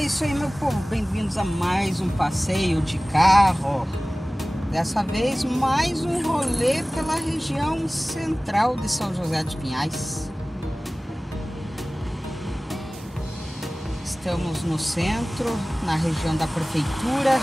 É isso aí, meu povo. Bem-vindos a mais um passeio de carro. Dessa vez, mais um rolê pela região central de São José dos Pinhais. Estamos no centro, na região da prefeitura.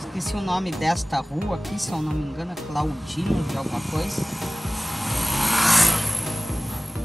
Esqueci o nome desta rua aqui, se eu não me engano, é Claudino de alguma coisa.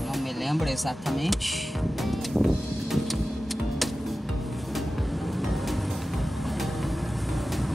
Não me lembro exatamente.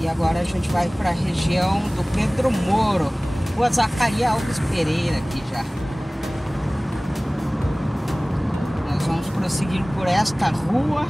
Agora a gente vai para a região do Pedro Moro, Rua Zacaria Alves Pereira aqui já. Nós vamos prosseguir por esta rua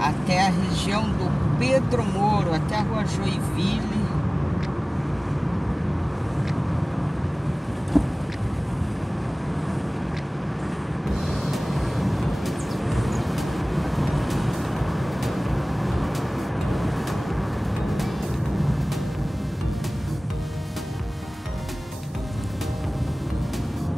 até a região do Pedro Moro, até a Rua Joinville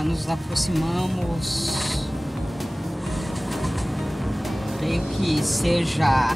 já nos aproximamos. Creio que seja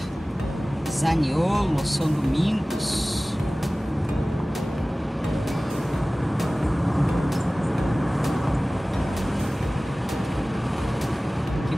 Zaniolo, São Domingos.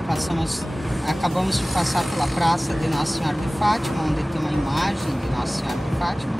Passamos, acabamos de passar pela praça de Nossa Senhora de Fátima, onde tem uma imagem de Nossa Senhora de Fátima.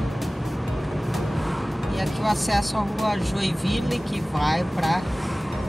E aqui o acesso à rua Joinville que vai para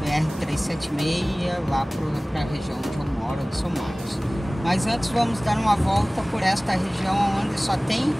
BR-376 lá para a região onde eu moro, de São Marcos. Mas antes vamos dar uma volta por esta região onde só tem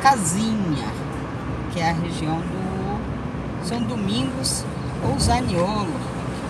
casinha, que é a região do São Domingos ou Zaniolo.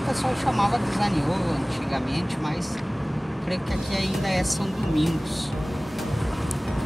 O pessoal chamava de Zaniolo antigamente, mas creio que aqui ainda é São Domingos.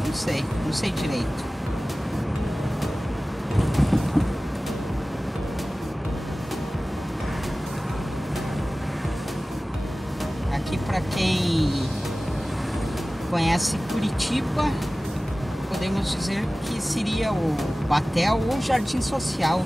Não sei, não sei direito. Conhece Curitiba, podemos dizer que seria o Batel ou Jardim Social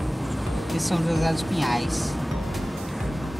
de São José dos Pinhais.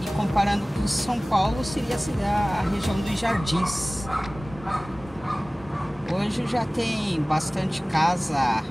E comparando com São Paulo, seria a região dos Jardins. Hoje já tem bastante casa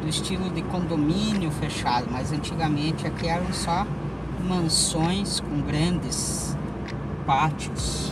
do estilo de condomínio fechado, mas antigamente aqui eram só mansões com grandes pátios.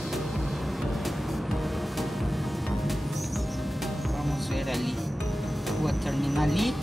Ali.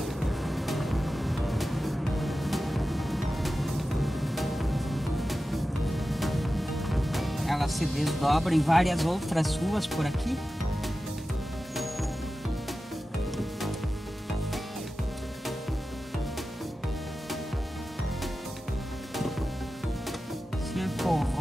Ela se desdobra em várias outras ruas por aqui.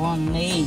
Ronei.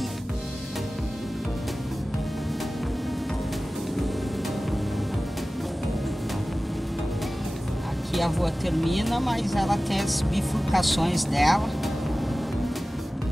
Aqui a rua termina, mas ela tem as bifurcações dela.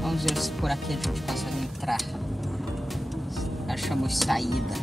Vamos ver se por aqui a gente consegue entrar. Achamos saída.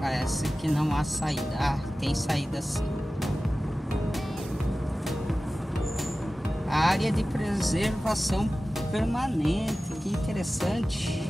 Parece que não há saída. Ah, tem saída sim. Área de preservação permanente. Que interessante.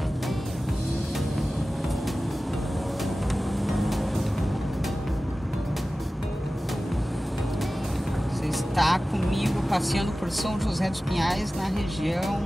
Você está comigo passeando por São José dos Pinhais na região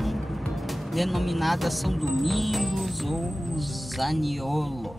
denominada São Domingos ou Zaniolo.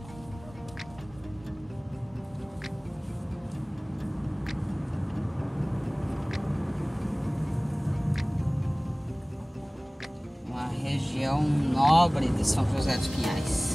Região nobre de São José dos Pinhais.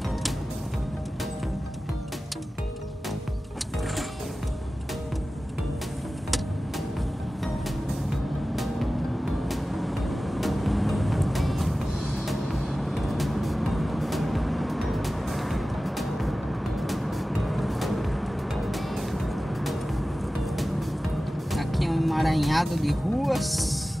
De ruas.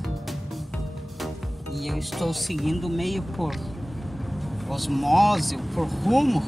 E eu estou seguindo meio por osmose, por rumo.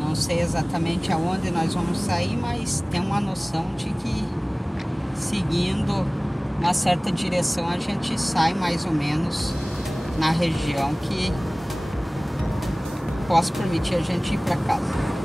Não sei exatamente aonde nós vamos sair, mas tem uma noção de que seguindo uma certa direção a gente sai mais ou menos na região que possa permitir a gente ir para casa.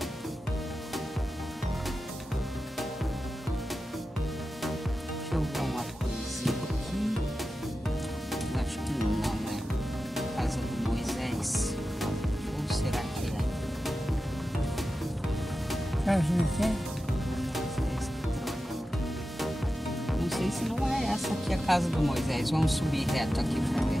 É essa aqui a casa do Moisés. Vamos subir reto aqui pra ver.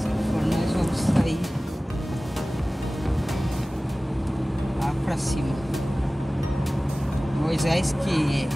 Se for, nós vamos sair lá pra cima. Moisés que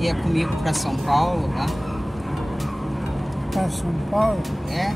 ia comigo pra São Paulo lá. Para São Paulo? É,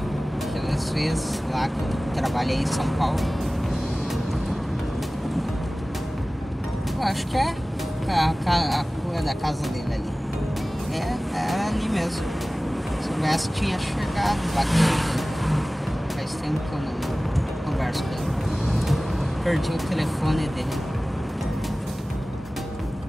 aquelas vezes lá que eu trabalhei em São Paulo. Acho que é a, a, a rua da casa dele ali. É, era ali mesmo. Se soubesse tinha chegado, batido. Faz tempo que eu não converso com ele. Perdi o telefone dele.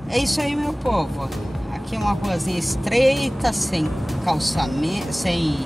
É isso aí, meu povo. Aqui é uma ruazinha estreita, sem calçamento, sem,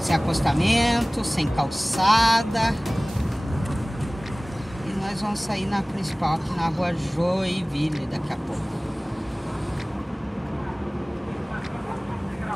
sem acostamento, sem calçada. Nós vamos sair na principal, aqui na rua Joinville, daqui a pouco.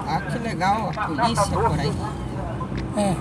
Ah, que legal, a polícia por aí. É.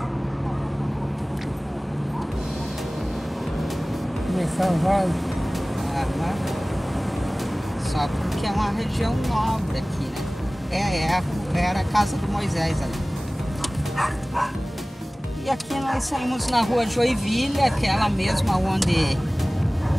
De cavalo. Aham. Só porque é uma região nobre aqui, né? É, é a- era a casa do Moisés ali. E aqui nós saímos na rua Joinville, aquela mesma onde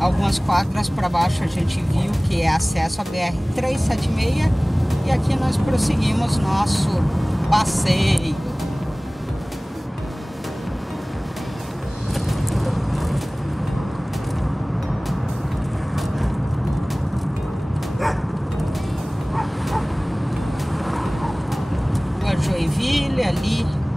algumas quadras para baixo a gente viu que é acesso à BR-376. E aqui nós prosseguimos nosso passeio.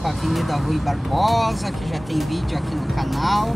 Com a Avenida Rui Barbosa, que já tem vídeo aqui no canal.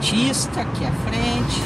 Adventista aqui à frente.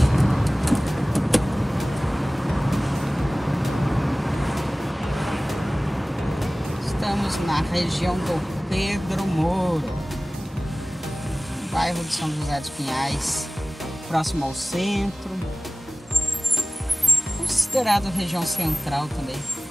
Estamos na região do Pedro Moro, bairro de São José dos Pinhais, próximo ao centro. Considerado região central também.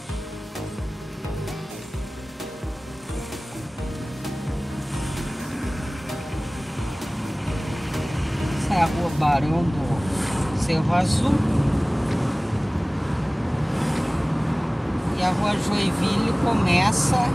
Essa Rua Barão do Cerro Azul. E a Rua Joinville começa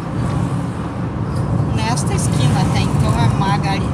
nesta esquina. Até então é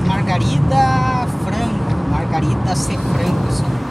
Margarida Franco, Margarida C. Franco.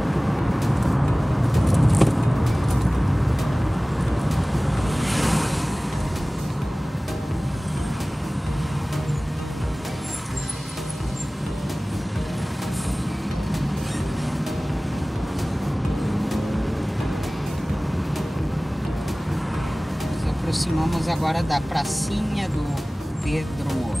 Aproximamos agora da pracinha do Pedro Moro.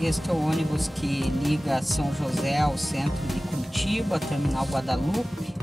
Este é o ônibus que liga São José ao centro de Curitiba, terminal Guadalupe.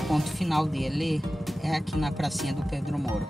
O ponto final dele é aqui na pracinha do Pedro Moro.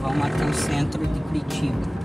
Vão até o centro de Curitiba.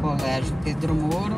Colégio Pedro Moro.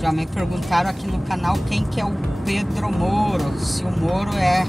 Já me perguntaram aqui no canal quem que é o Pedro Moro. Se o Moro é.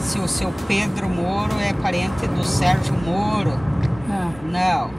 Se o seu Pedro Moro é parente do Sérgio Moro. Ah. Não.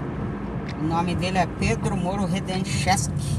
O nome dele é Pedro Moro Redencheski,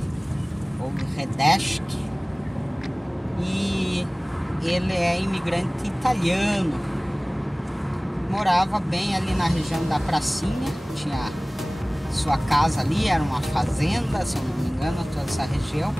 ou Redeschi. E ele é imigrante italiano. Morava bem ali na região da Pracinha, tinha sua casa ali, era uma fazenda, se eu não me engano, toda essa região.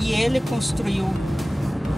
E ele construiu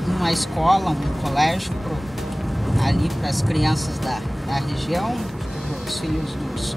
uma escola, um colégio pro, ali para as crianças da, da região, os filhos dos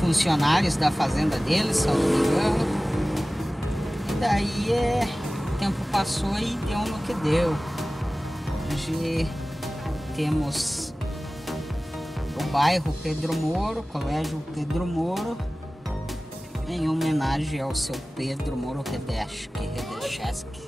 funcionários da fazenda deles, se eu não me engano. E daí é, tempo passou e deu no que deu. Hoje temos o bairro Pedro Moro, Colégio Pedro Moro, em homenagem ao seu Pedro Moro Redeschke, Redescheski,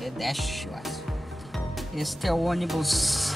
Redesch, eu acho. Este é o ônibus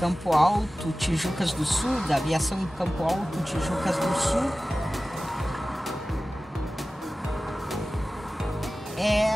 Campo Alto, Tijucas do Sul, da aviação Campo Alto, Tijucas do Sul.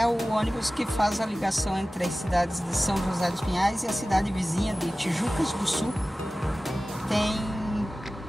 É o ônibus que faz a ligação entre as cidades de São José dos Pinhais e a cidade vizinha de Tijucas do Sul. Tem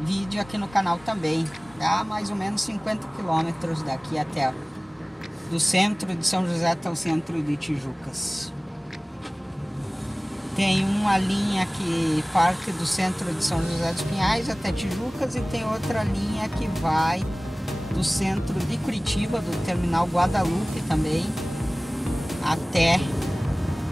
vídeo aqui no canal também. Dá mais ou menos 50 quilômetros daqui até do centro de São José até o centro de Tijucas. Tem uma linha que parte do centro de São José dos Pinhais até Tijucas e tem outra linha que vai do centro de Curitiba, do terminal Guadalupe também, até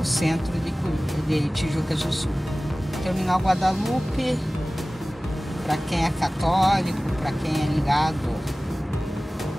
o centro de, de Tijucas do Sul. Terminal Guadalupe, para quem é católico, para quem é ligado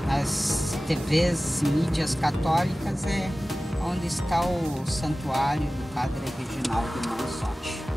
às TVs, mídias católicas, é onde está o santuário do Padre Reginaldo Mansotti.